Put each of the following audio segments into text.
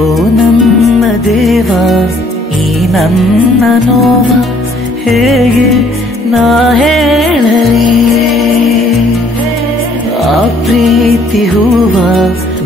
ಓ ನನ್ನ ದೇವ, ಈ ನನ್ನ ನೋವ ಹೇಗೆ ನಾ ಹೇಳಲಿ? ಆ ಪ್ರೀತಿ ಹೂವ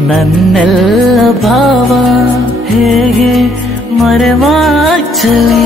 ನನ್ನೆಲ್ಲ ಭಾವ ಹೇಗೆ ಮರೆಮಾಚಲಿ?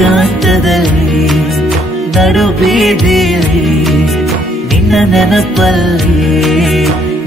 ಏಕಾಂತದಲ್ಲಿ ನಡು ಬೀದಿಯಲ್ಲಿ ನಿನ್ನ ನೆನಪಲ್ಲಿ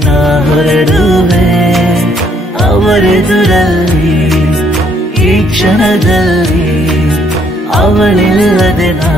ನಾ ಹೊರಡುವೆ. ಅವರೆದುರಲ್ಲಿ ಈ ಕ್ಷಣದಲ್ಲಿ ಅವಳಿಲ್ಲದೆ ನಾ